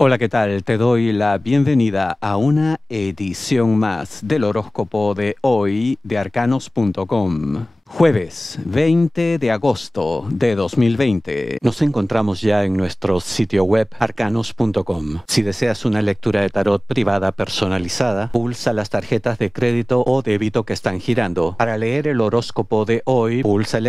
Hola, ¿qué tal? Te doy la bienvenida a una edición más del horóscopo de hoy de arcanos.com. Jueves 20 de agosto de 2020. Nos encontramos ya en nuestro sitio web arcanos.com. Si deseas una lectura de tarot privada personalizada, pulsa las tarjetas de crédito o débito que están girando. Para leer el horóscopo de hoy, pulsa el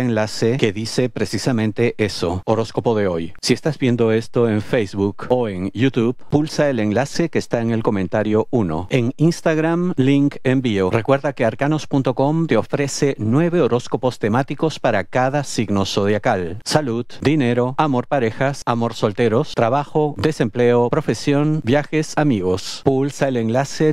enlace que dice precisamente eso, horóscopo de hoy. Si estás viendo esto en Facebook o en YouTube, pulsa el enlace que está en el comentario 1. En Instagram, link envío. Recuerda que arcanos.com te ofrece nueve horóscopos temáticos para cada signo zodiacal. Salud, dinero, amor parejas, amor solteros, trabajo, desempleo, profesión, viajes, amigos. Pulsa el enlace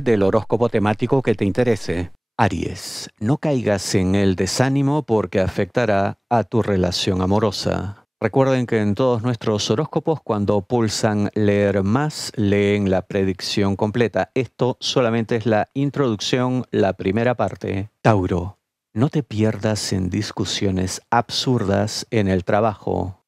del horóscopo temático que te interese. Aries, no caigas en el desánimo porque afectará a tu relación amorosa. Recuerden que en todos nuestros horóscopos cuando pulsan leer más, leen la predicción completa. Esto solamente es la introducción, la primera parte. Tauro, no te pierdas en discusiones absurdas en el trabajo.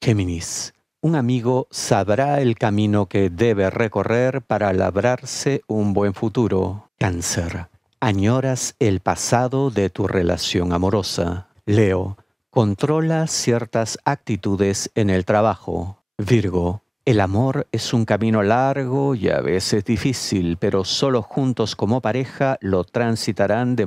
Géminis. Un amigo sabrá el camino que debe recorrer para labrarse un buen futuro. Cáncer. Añoras el pasado de tu relación amorosa. Leo. Controla ciertas actitudes en el trabajo. Virgo. El amor es un camino largo y a veces difícil, pero solo juntos como pareja lo transitarán de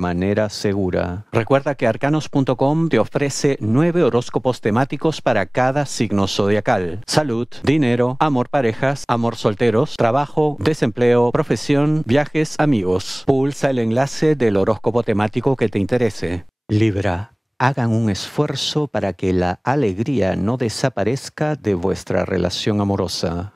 manera segura. Recuerda que arcanos.com te ofrece nueve horóscopos temáticos para cada signo zodiacal. Salud, dinero, amor parejas, amor solteros, trabajo, desempleo, profesión, viajes, amigos. Pulsa el enlace del horóscopo temático que te interese. Libra hagan un esfuerzo para que la alegría no desaparezca de vuestra relación amorosa.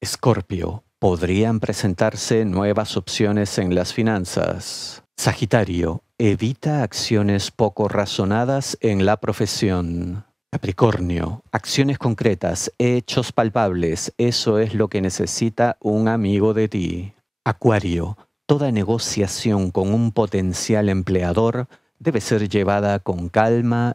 Escorpio, podrían presentarse nuevas opciones en las finanzas. Sagitario, evita acciones poco razonadas en la profesión. Capricornio, acciones concretas, hechos palpables, eso es lo que necesita un amigo de ti. Acuario, toda negociación con un potencial empleador debe ser llevada con calma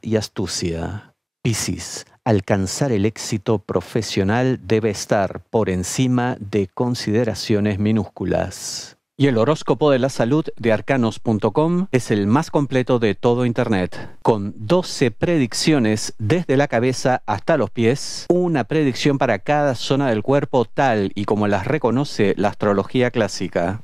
y astucia. Piscis, alcanzar el éxito profesional debe estar por encima de consideraciones minúsculas. Y el horóscopo de la salud de arcanos.com es el más completo de todo Internet, con 12 predicciones desde la cabeza hasta los pies, una predicción para cada zona del cuerpo tal y como las reconoce la astrología clásica.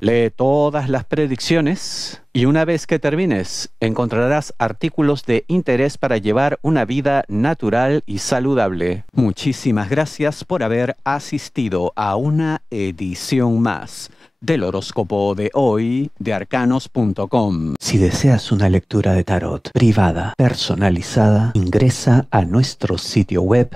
Lee todas las predicciones y una vez que termines, encontrarás artículos de interés para llevar una vida natural y saludable. Muchísimas gracias por haber asistido a una edición más del horóscopo de hoy de arcanos.com. Si deseas una lectura de tarot privada, personalizada, ingresa a nuestro sitio web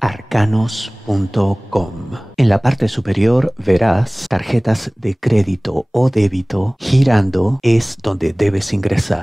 arcanos.com. En la parte superior verás tarjetas de crédito o débito girando es donde debes ingresar.